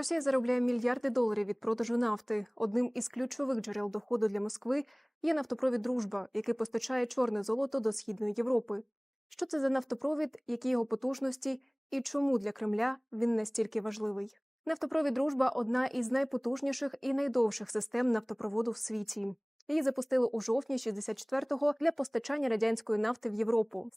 Росія заробляє мільярди доларів від продажу нафти. Одним із ключових джерел доходу для Москви є нафтопровід Дружба, який постачає чорне золото до східної Європи. Що це за нафтопровід, які його потужності і чому для Кремля він настільки важливий? Нафтопровід Дружба одна із найпотужніших і найдовших систем нафтопроводу в світі. Її запустили у жовтні 64-го для постачання радянської нафти в Європу. З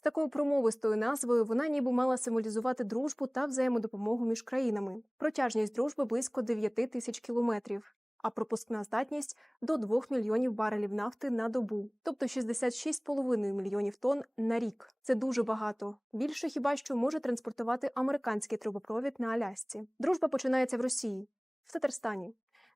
такою промовистою назвою вона ніби мала символізувати дружбу та взаємодопомогу між країнами. Протяжність дружби близько 9 тисяч кілометрів. А пропускна здатність до 2 мільйонів барелів нафти на добу, тобто 66,5 мільйонів тонн на рік. Це дуже багато. Більше хіба що може транспортувати американський трубопровід на Алясці. Дружба починається в Росії, в Татарстані.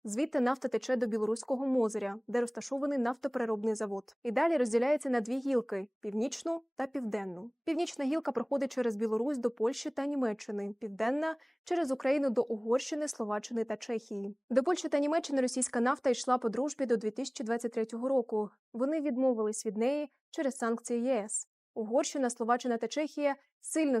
Звідти нафта тече до Білоруського Мозеря, де розташований нафтопереробний завод. І далі розділяється на дві гілки північну та південну. Північна гілка проходить через Білорусь до Польщі та Німеччини, південна через Україну до Угорщини, Словаччини та Чехії. До Польщі та Німеччини російська нафта йшла по дружбі до 2023 року. Вони відмовились від неї через санкції ЄС. Угорщина, Словаччина та Чехія сильно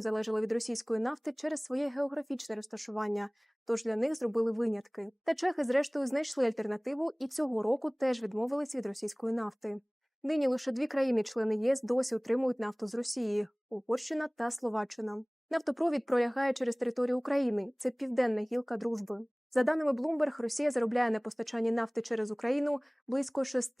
залежали від російської нафти через своє географічне розташування, тож для них зробили винятки. Та чехи, зрештою, знайшли альтернативу і цього року теж відмовились від російської нафти. Нині лише дві країни-члени ЄС досі отримують нафту з Росії Угорщина та Словаччина. Нафтопровід пролягає через територію України. Це південна гілка дружби. За даними Bloomberg, Росія заробляє на постачанні нафти через Україну близько 6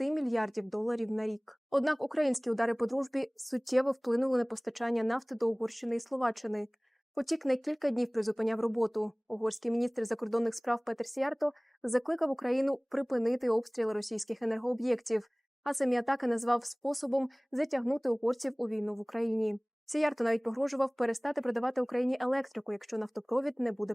мільярдів доларів на рік. Однак українські удари по дружбі суттєво вплинули на постачання нафти до Угорщини і Словаччини. Потік на кілька днів призупиняв роботу. Угорський міністр закордонних справ Петер Сіарто закликав Україну припинити обстріли російських енергооб'єктів, а самі атаки назвав способом затягнути угорців у війну в Україні. Сіярто навіть погрожував перестати продавати Україні електрику, якщо нафтопровід не буде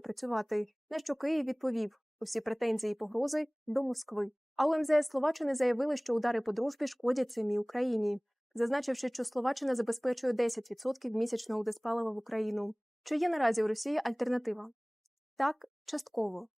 працювати. На що Київ відповів усі претензії і погрози до Москви. А у МЗС Словаччини заявили, що удари по дружбі шкодять самій Україні, зазначивши, що Словаччина забезпечує 10% місячного диспалива в Україну. Чи є наразі у Росії альтернатива? Так, частково.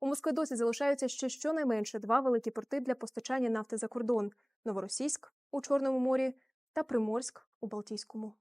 У Москви досі залишаються ще щонайменше два великі порти для постачання нафти за кордон: Новоросійськ у Чорному морі та Приморськ у Балтійському.